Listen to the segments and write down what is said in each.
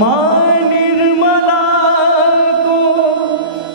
माँ निर्मला को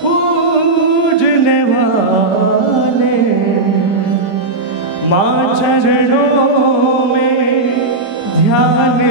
पूजने वाले माँ चरणों में ध्यान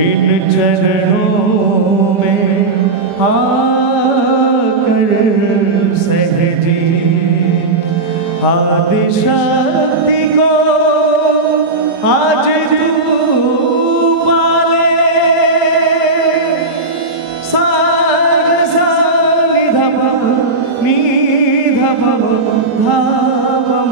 इन चरणों में आकर आदि शक्ति को आज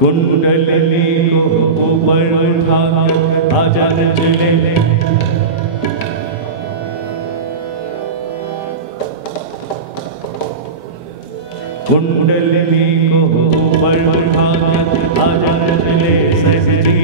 कुंडलनी को ऊपर उठाकर आजा चले कुंडलनी को ऊपर उठाकर आजा चले सहजी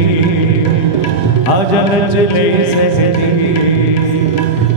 आजा चले सहजी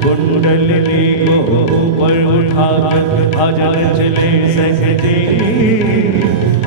कुंडलनी को ऊपर उठाकर आजा चले सहजी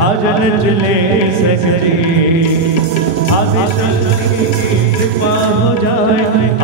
आजा चले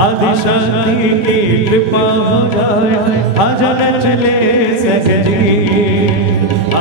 आदिशाही की कृपा हो जाए अजन चले सहजी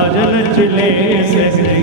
आज चले सजी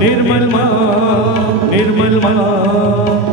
निर्मल माँ निर्मल माँ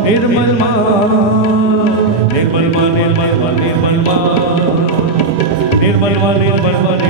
निर्मल माँ निर्मल माँ निर्मल माँ निर्मल माँ निर्मल माँ निर्मल माँ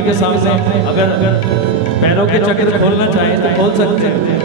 जी के सामने अगर अगर पैरों के चक्र खोलना चाहें तो खोल सकते हैं।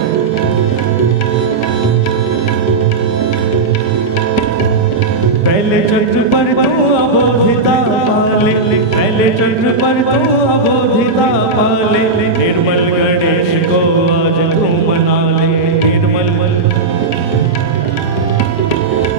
पहले चक्र पर तू अबोधिता पाले, पहले चक्र पर तू अबोधिता पाले, निर्मल गणेश को आज तू मना ले निर्मल।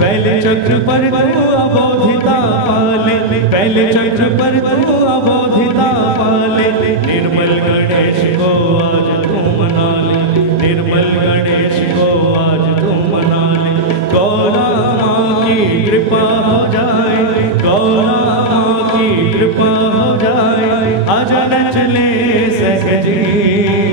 पहले चक्र पर तू अबोधिता पाले, पहले चक्र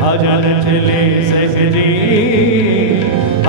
अजन चले सहजी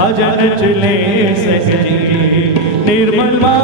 अजन चले सहजी निर्मल माँ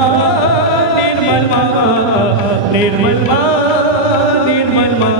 निर्मल माँ निर्मल माँ निर्मल माँ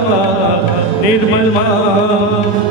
निर्मल माँ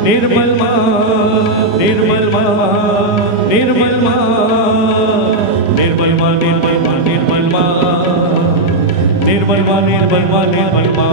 निर्मल माँ निर्मल माँ निर्मल माँ निर्मल माँ निर्मल माँ निर्मल माँ निर्मल माँ निर्मल माँ निर्मल माँ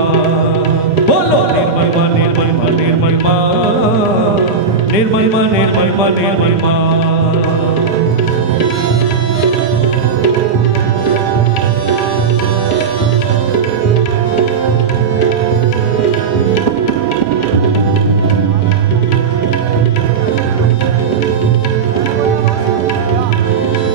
बोलो निर्मल माँ నిర్మహిమ నిర్మహిమ నిర్మహిమ నిర్మహిమ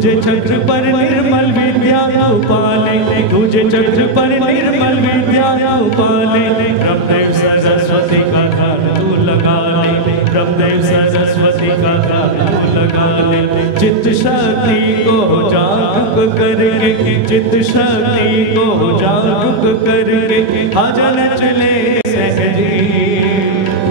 तुझे चक्र पर निर्मल विद्या उपाले, तुझे चक्र पर निर्मल विद्या उपाले। ब्रह्मदेव सरस्वती का ध्यान तू लगा ले, ब्रह्मदेव सरस्वती का ध्यान तू लगा ले। चित्त शक्ति को जागरूक करके, चित्त शक्ति को जागरूक करके भजन चले सहजी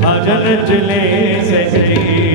भजन चले सहजी।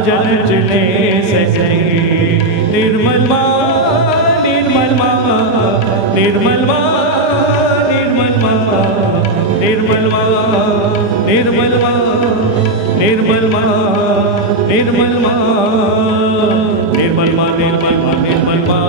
अजन चले सजे निर्मल माँ निर्मल माँ निर्मल माँ निर्मल माँ निर्मल माँ निर्मल माँ निर्मल माँ निर्मल माँ निर्मल माँ निर्मल माँ निर्मल माँ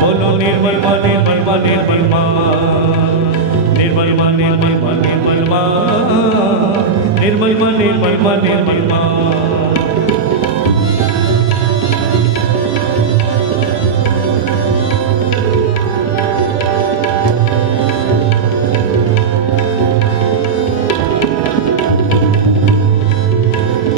बोलो निर्मल माँ निर्मल माँ निर्मल माँ निर्मल माँ निर्मल माँ निर्मल माँ निर्मल माँ निर्मल माँ निर्मल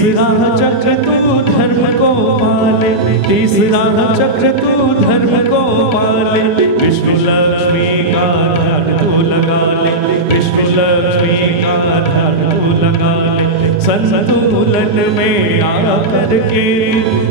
तीसरा चक्र तू धर्म को पाले, तीसरा चक्र तू धर्म को पाले। विष्णु लक्ष्मी का ध्यान तू लगा ले विष्णु लक्ष्मी का ध्यान तू लगा ले संतुलन में आ करके,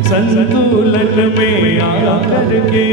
संतुलन में आ करके,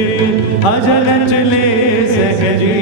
अजन चले सहजी,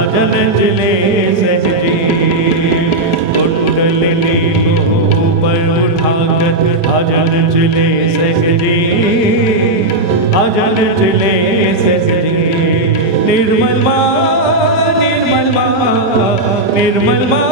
अजन चले सहजी। ऊपर उठाकर अजन चले सहजी अजन चले सहजी निर्मल माँ निर्मल माँ निर्मल माँ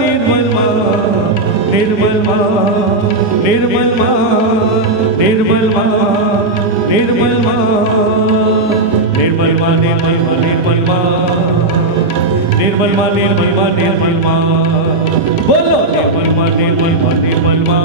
निर्मल माँ निर्मल माँ निर्मल माँ निर्मल माँ निर्मल माँ निर्मल माँ निर्मल माँ निर्मल माँ निर्मल माँ निर्मल माँ निर्मल माँ। बोलो। निर्मल माँ निर्मल माँ निर्मल माँ।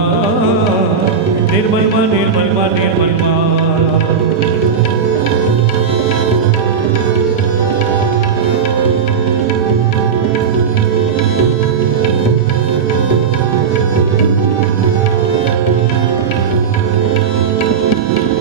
निर्मल माँ निर्मल माँ निर्मल माँ।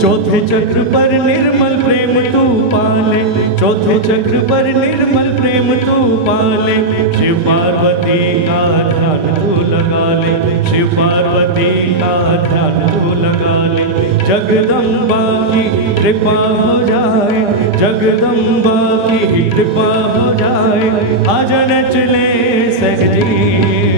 चौथे चक्र पर निर्मल प्रेम तू पाले। चौथे चक्र पर निर्मल प्रेम तू पाले, शिव पार्वती का ध्यान तू लगा ले शिव पार्वती का ध्यान तू लगा ले जगदम्बा की कृपा हो जाए, जगदम्बा की कृपा हो जाए। अजन चले सहजी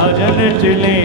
अजन चले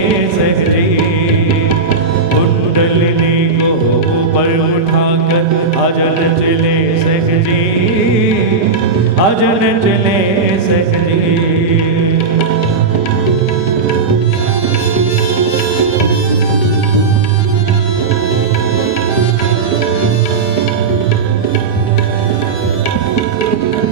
अजन चले सहजी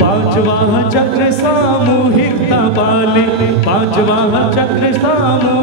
पांचवा चक्र सामूहिकता पाले पांचवा चक्र सामूहिकता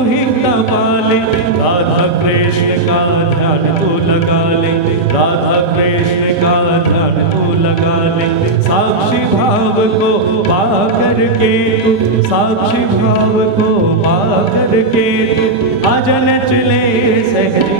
भाव को पा करके तू, साक्षी भाव को पा करके तू। अजन चले सहजी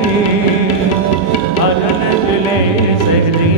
अजन चले सहजी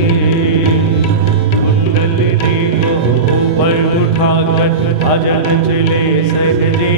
कुंडलिनी को ऊपर उठाकर अजन चले सहजी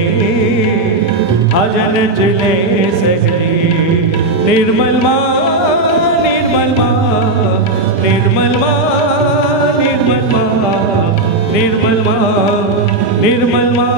अजन चले सहजी निर्मल माँ निर्मल माँ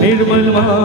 निर्मल माँ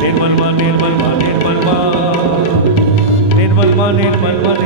निर्मल माँ निर्मल माँ निर्मल माँ निर्मल माँ निर्मल माँ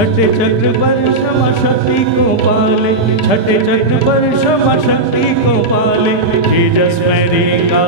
छठे चक्र पर क्षमा शक्ति को पाले। छठे चक्र पर क्षमा शक्ति को पाले। तेजस मैरी का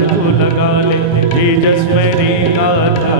तू लगा ले तेजस मैरी का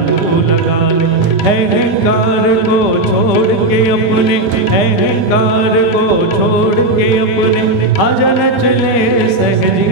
तू लगा ले अहंकार को छोड़ के अपने। अहंकार को छोड़ के अपने। अजन चले सहजी।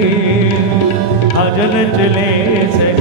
अजन चले सहजी।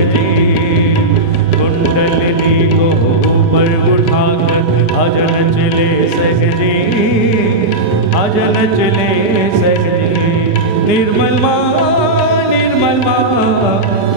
निर्मल माँ, निर्मल निर्मल मा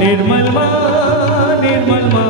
निर्मल मा निर्मल मा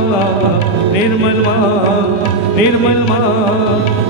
निर्मल मा निर्मल मा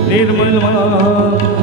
निर्मल मा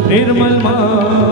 निर्मल मा।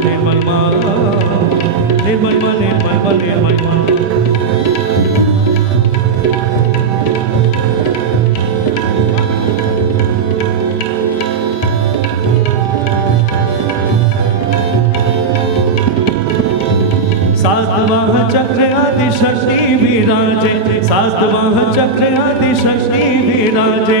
सातवां चक्र आदि शक्ति विराजे सातवाह चक्र आदि शक्ति विराजे।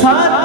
सातवां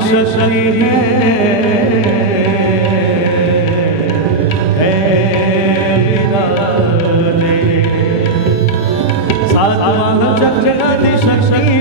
शक्ति है है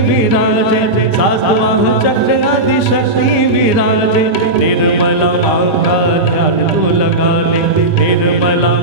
विराजे सातवां चक्र आदि शक्ति विराजे निर्मला माँ का ध्यान तू लगा ले निर्मला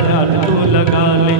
ध्यान तू लगा ले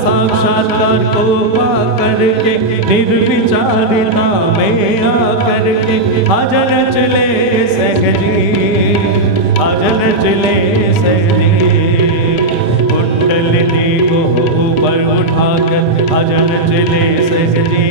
साक्षात्कार को पा करके निर्विचारिता में आ करके भजन चले सहजी भजन चले सहजी। कुंडलिनी को ऊपर उठाकर भजन चले सहजी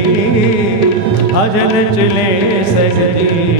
भजन चले सहजी।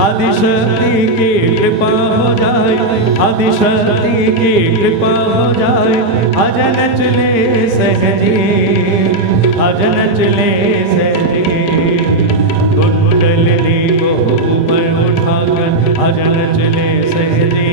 आदिशक्ति की कृपा हो जाए, आदिशक्ति की कृपा हो जाए भजन चले सहजी। भजन चले सहजी कुंडलिनी को ऊपर उठाकर भजन चले सहजी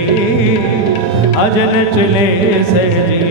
अजन चले सहजी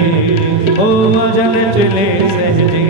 ओ अजन चले सहजी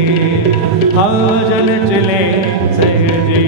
हाँ अजन चले सहजी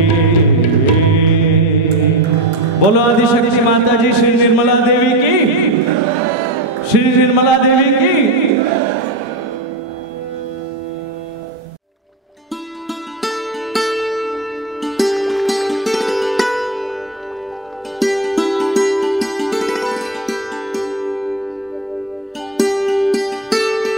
बोलो आदिशक्ति माता जी, श्री निर्मला देवी की। श्री निर्मला देवी